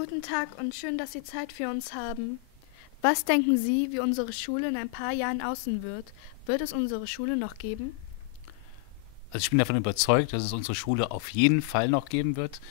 Guten Tag und schön, dass Sie Zeit für uns haben. Was denken Sie, wie unsere Schule in ein paar Jahren aussehen wird? Wird es unsere Schule noch geben? Also ich bin davon überzeugt, dass es unsere Schule auf jeden Fall noch geben wird,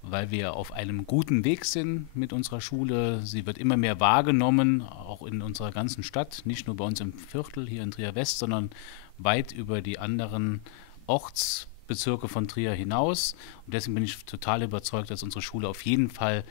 weil wir auf einem guten Weg sind mit unserer Schule. Sie wird immer mehr wahrgenommen, auch in unserer ganzen Stadt, nicht nur bei uns im Viertel hier in Trier West, sondern weit über die anderen Ortsbezirke von Trier hinaus. Und deswegen bin ich total überzeugt, dass unsere Schule auf jeden Fall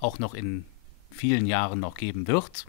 auch noch in vielen Jahren noch geben wird.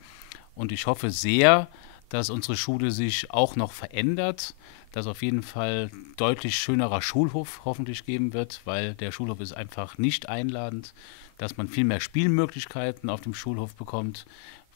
Und ich hoffe sehr, dass unsere Schule sich auch noch verändert dass auf jeden Fall deutlich schönerer Schulhof hoffentlich geben wird, weil der Schulhof ist einfach nicht einladend, dass man viel mehr Spielmöglichkeiten auf dem Schulhof bekommt,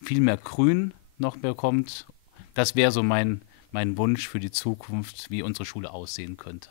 viel mehr Grün noch bekommt. Das wäre so mein, mein Wunsch für die Zukunft, wie unsere Schule aussehen könnte.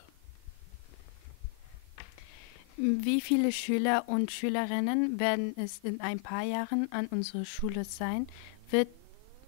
Wie viele Schüler und Schülerinnen werden es in ein paar Jahren an unserer Schule sein? Wird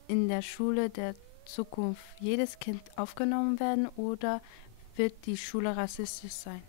in der Schule der Zukunft jedes Kind aufgenommen werden oder wird die Schule rassistisch sein?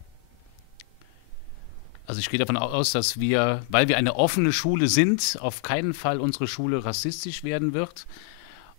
Also ich gehe davon aus, dass wir, weil wir eine offene Schule sind, auf keinen Fall unsere Schule rassistisch werden wird.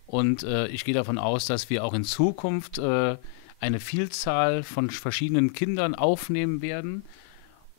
Und äh, ich gehe davon aus, dass wir auch in Zukunft äh, eine Vielzahl von verschiedenen Kindern aufnehmen werden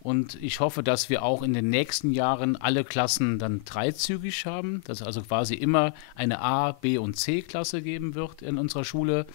und ich hoffe, dass wir auch in den nächsten Jahren alle Klassen dann dreizügig haben, dass es also quasi immer eine A, B und C-Klasse geben wird in unserer Schule.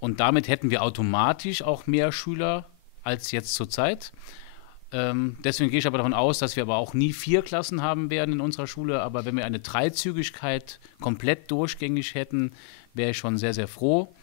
Und damit hätten wir automatisch auch mehr Schüler als jetzt zurzeit. Ähm, deswegen gehe ich aber davon aus, dass wir aber auch nie vier Klassen haben werden in unserer Schule. Aber wenn wir eine Dreizügigkeit komplett durchgängig hätten, wäre ich schon sehr, sehr froh.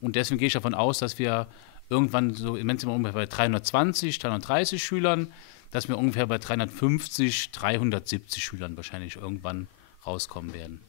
Und deswegen gehe ich davon aus, dass wir irgendwann so im Moment ungefähr bei 320, 330 Schülern, dass wir ungefähr bei 350, 370 Schülern wahrscheinlich irgendwann rauskommen werden.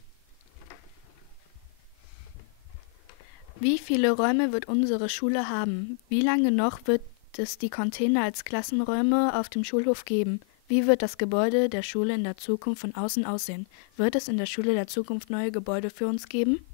Wie viele Räume wird unsere Schule haben? Wie lange noch wird es die Container als Klassenräume auf dem Schulhof geben? Wie wird das Gebäude der Schule in der Zukunft von außen aussehen? Wird es in der Schule der Zukunft neue Gebäude für uns geben?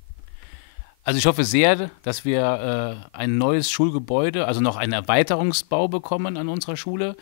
Also ich hoffe sehr, dass wir äh, ein neues Schulgebäude, also noch einen Erweiterungsbau bekommen an unserer Schule.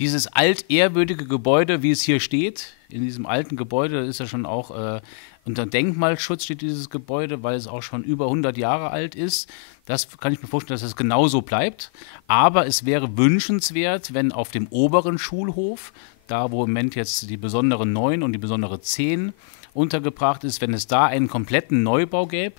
Dieses altehrwürdige Gebäude, wie es hier steht, in diesem alten Gebäude, ist ja schon auch äh, unter Denkmalschutz steht dieses Gebäude, weil es auch schon über 100 Jahre alt ist. Das kann ich mir vorstellen, dass es genauso bleibt. Aber es wäre wünschenswert, wenn auf dem oberen Schulhof, da wo im Moment jetzt die besondere 9 und die besondere 10 untergebracht ist, wenn es da einen kompletten Neubau gäbe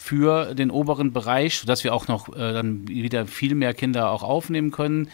für den oberen Bereich, sodass wir auch noch äh, dann wieder viel mehr Kinder auch aufnehmen können.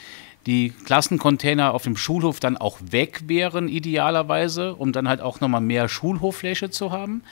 Die Klassencontainer auf dem Schulhof dann auch weg wären, idealerweise, um dann halt auch nochmal mehr Schulhoffläche zu haben.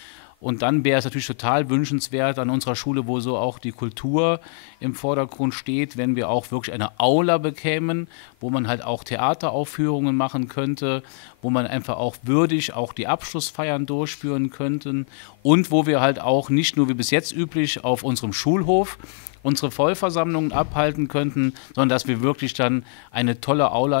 Und dann wäre es natürlich total wünschenswert an unserer Schule, wo so auch die Kultur im Vordergrund steht, wenn wir auch wirklich eine Aula bekämen, wo man halt auch Theateraufführungen machen könnte, wo man einfach auch würdig auch die Abschlussfeiern durchführen könnten und wo wir halt auch nicht nur wie bis jetzt üblich auf unserem Schulhof unsere Vollversammlungen abhalten könnten, sondern dass wir wirklich dann eine tolle Aula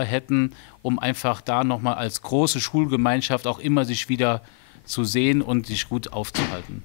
hätten, um einfach da nochmal als große Schulgemeinschaft auch immer sich wieder zu sehen und sich gut aufzuhalten.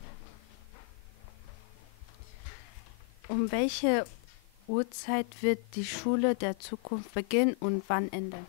Um welche Uhrzeit wird die Schule der Zukunft beginnen und wann enden?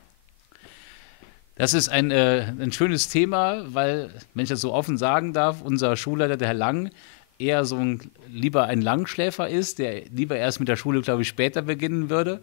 Das ist ein, äh, ein schönes Thema, weil, wenn ich das so offen sagen darf, unser Schulleiter, der Herr Lang, eher so ein, lieber ein Langschläfer ist, der lieber erst mit der Schule, glaube ich, später beginnen würde.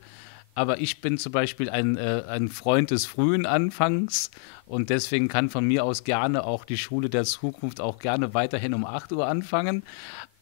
Aber ich bin zum Beispiel ein, äh, ein Freund des frühen Anfangs und deswegen kann von mir aus gerne auch die Schule der Zukunft auch gerne weiterhin um 8 Uhr anfangen.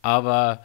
Aber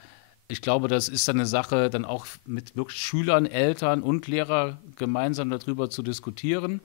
ich glaube, das ist dann eine Sache, dann auch mit wirklich Schülern, Eltern und Lehrer gemeinsam darüber zu diskutieren.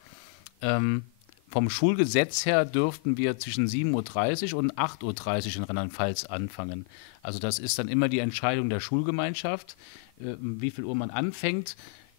Ähm, vom Schulgesetz her dürften wir zwischen 7.30 Uhr und 8.30 Uhr in Rheinland-Pfalz anfangen. Also das ist dann immer die Entscheidung der Schulgemeinschaft, äh, wie viel Uhr man anfängt.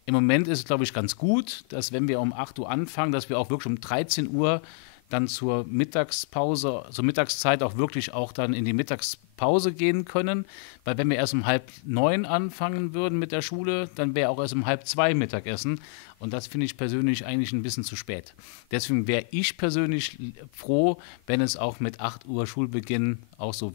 Im Moment ist es, glaube ich, ganz gut, dass wenn wir um 8 Uhr anfangen, dass wir auch wirklich um 13 Uhr dann zur Mittagspause, zur Mittagszeit auch wirklich auch dann in die Mittagspause gehen können. Weil wenn wir erst um halb neun anfangen würden mit der Schule, dann wäre auch erst um halb zwei Mittagessen. Und das finde ich persönlich eigentlich ein bisschen zu spät. Deswegen wäre ich persönlich froh, wenn es auch mit 8 Uhr Schulbeginn auch so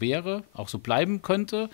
wäre, auch so bleiben könnte.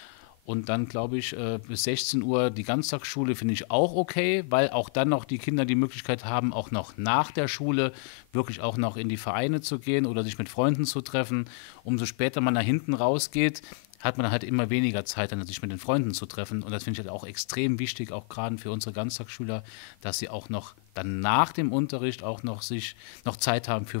Und dann glaube ich, äh, bis 16 Uhr die Ganztagsschule finde ich auch okay, weil auch dann noch die Kinder die Möglichkeit haben, auch noch nach der Schule wirklich auch noch in die Vereine zu gehen oder sich mit Freunden zu treffen. Umso später man nach hinten rausgeht, hat man halt immer weniger Zeit, dann sich mit den Freunden zu treffen. Und das finde ich halt auch extrem wichtig, auch gerade für unsere Ganztagsschüler, dass sie auch noch dann nach dem Unterricht auch noch sich noch Zeit haben für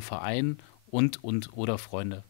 Verein und und oder Freunde.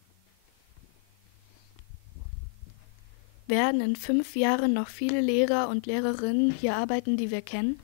Werden in fünf Jahren noch viele Lehrer und Lehrerinnen hier arbeiten, die wir kennen?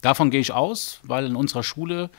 Davon gehe ich aus, weil in unserer Schule,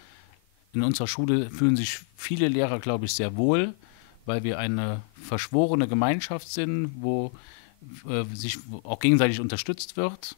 in unserer Schule fühlen sich viele Lehrer, glaube ich, sehr wohl, weil wir eine verschworene Gemeinschaft sind, wo äh, sich auch gegenseitig unterstützt wird.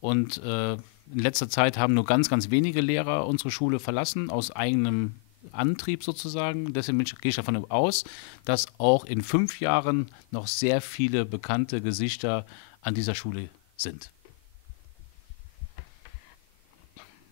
Und äh, in letzter Zeit haben nur ganz, ganz wenige Lehrer unsere Schule verlassen, aus eigenem Antrieb sozusagen. Deswegen gehe ich davon aus, dass auch in fünf Jahren noch sehr viele bekannte Gesichter an dieser Schule sind.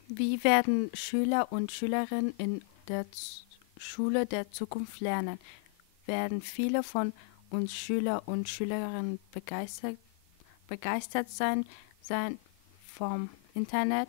Wie werden Schüler und Schülerinnen in der Schule der Zukunft lernen? Werden viele von uns Schüler und Schülerinnen begeistert, begeistert sein, sein vom Internet?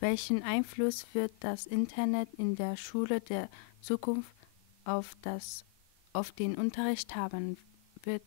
Welchen Einfluss wird das Internet in der Schule der Zukunft auf, das, auf den Unterricht haben? Wird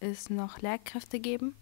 es noch Lehrkräfte geben?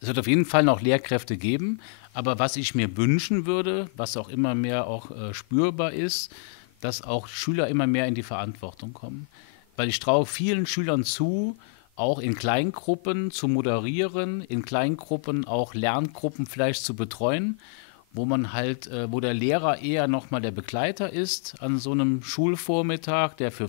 Es wird auf jeden Fall noch Lehrkräfte geben, aber was ich mir wünschen würde, was auch immer mehr auch äh, spürbar ist, dass auch Schüler immer mehr in die Verantwortung kommen. Weil ich traue vielen Schülern zu, auch in Kleingruppen zu moderieren, in Kleingruppen auch Lerngruppen vielleicht zu betreuen wo man halt, äh, wo der Lehrer eher nochmal der Begleiter ist an so einem Schulvormittag, der für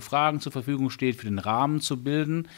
Fragen zur Verfügung steht, für den Rahmen zu bilden.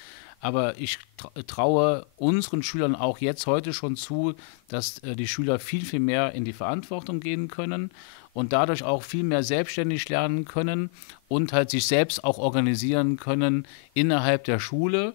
Aber ich traue unseren Schülern auch jetzt heute schon zu, dass äh, die Schüler viel, viel mehr in die Verantwortung gehen können und dadurch auch viel mehr selbstständig lernen können und halt sich selbst auch organisieren können innerhalb der Schule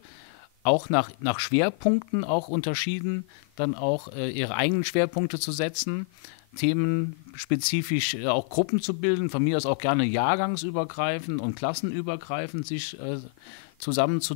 auch nach, nach Schwerpunkten auch unterschieden, dann auch äh, ihre eigenen Schwerpunkte zu setzen, themenspezifisch äh, auch Gruppen zu bilden, von mir aus auch gerne jahrgangsübergreifend und klassenübergreifend sich äh, zusammen zu,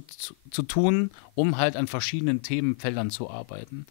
zu, tun, um halt an verschiedenen Themenfeldern zu arbeiten.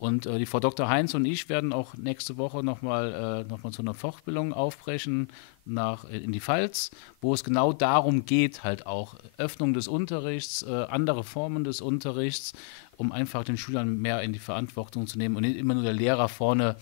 Und äh, die Frau Dr. Heinz und ich werden auch nächste Woche nochmal äh, noch zu einer Fortbildung aufbrechen nach, äh, in die Pfalz, wo es genau darum geht, halt auch Öffnung des Unterrichts, äh, andere Formen des Unterrichts, um einfach den Schülern mehr in die Verantwortung zu nehmen und nicht immer nur der Lehrer vorne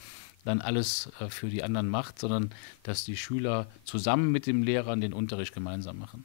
dann alles äh, für die anderen macht, sondern dass die Schüler zusammen mit dem Lehrer den Unterricht gemeinsam machen.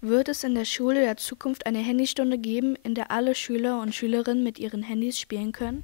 Wird es in der Schule der Zukunft eine Handystunde geben, in der alle Schüler und Schülerinnen mit ihren Handys spielen können?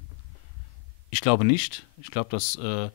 Ich glaube nicht. Ich glaube, das äh,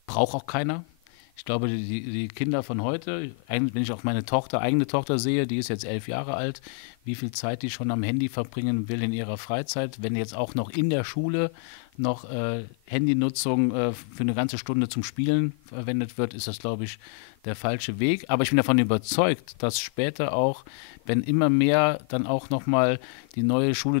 braucht auch keiner. Ich glaube, die, die Kinder von heute, wenn ich auch meine Tochter, eigene Tochter sehe, die ist jetzt elf Jahre alt, wie viel Zeit die schon am Handy verbringen will in ihrer Freizeit, wenn jetzt auch noch in der Schule noch äh, Handynutzung äh, für eine ganze Stunde zum Spielen verwendet wird, ist das, glaube ich, der falsche Weg. Aber ich bin davon überzeugt, dass später auch, wenn immer mehr dann auch nochmal die neue Schule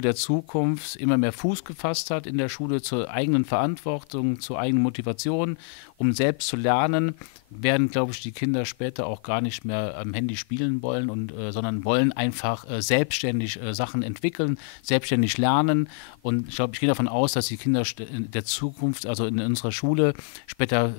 der Zukunft immer mehr Fuß gefasst hat in der Schule zur eigenen Verantwortung, zur eigenen Motivation, um selbst zu lernen, werden, glaube ich, die Kinder später auch gar nicht mehr am Handy spielen wollen, und, äh, sondern wollen einfach äh, selbstständig äh, Sachen entwickeln, selbstständig lernen. Und ich glaube, ich gehe davon aus, dass die Kinder in der Zukunft, also in unserer Schule, später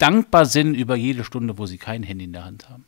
dankbar sind über jede Stunde, wo sie kein Handy in der Hand haben.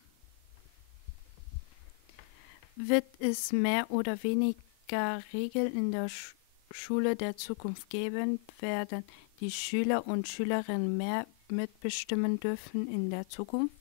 Wird es mehr oder weniger Regeln in der Sch Schule der Zukunft geben? Werden die Schüler und Schülerinnen mehr mitbestimmen dürfen in der Zukunft?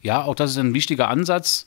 Ja, auch das ist ein wichtiger Ansatz,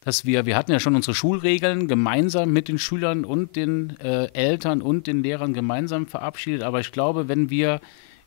dass wir, wir hatten ja schon unsere Schulregeln gemeinsam mit den Schülern und den äh, Eltern und den Lehrern gemeinsam verabschiedet. Aber ich glaube, wenn wir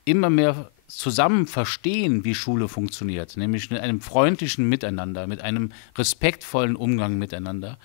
immer mehr zusammen verstehen, wie Schule funktioniert, nämlich mit einem freundlichen Miteinander, mit einem respektvollen Umgang miteinander,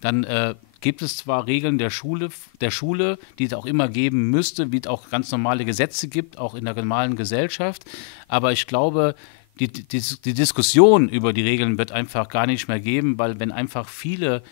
dann äh, gibt es zwar Regeln der Schule, der Schule, die es auch immer geben müsste, wie es auch ganz normale Gesetze gibt, auch in der normalen Gesellschaft, aber ich glaube, die, die, die Diskussion über die Regeln wird einfach gar nicht mehr geben, weil wenn einfach viele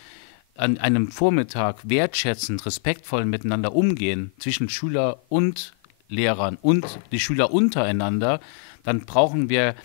an einem Vormittag wertschätzend, respektvoll miteinander umgehen zwischen Schüler und Lehrern und die Schüler untereinander, dann brauchen wir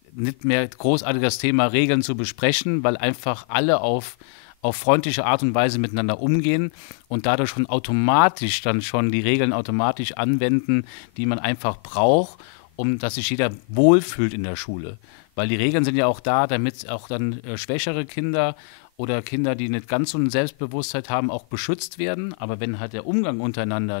nicht mehr großartig das Thema Regeln zu besprechen, weil einfach alle auf auf freundliche Art und Weise miteinander umgehen und dadurch schon automatisch dann schon die Regeln automatisch anwenden, die man einfach braucht, um dass sich jeder wohlfühlt in der Schule. Weil die Regeln sind ja auch da, damit auch dann äh, schwächere Kinder oder Kinder, die nicht ganz so eine Selbstbewusstheit haben, auch beschützt werden. Aber wenn halt der Umgang untereinander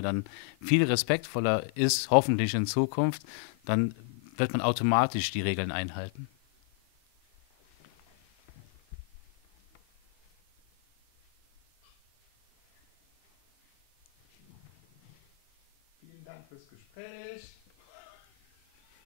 dann viel respektvoller ist, hoffentlich in Zukunft, dann wird man automatisch die Regeln einhalten.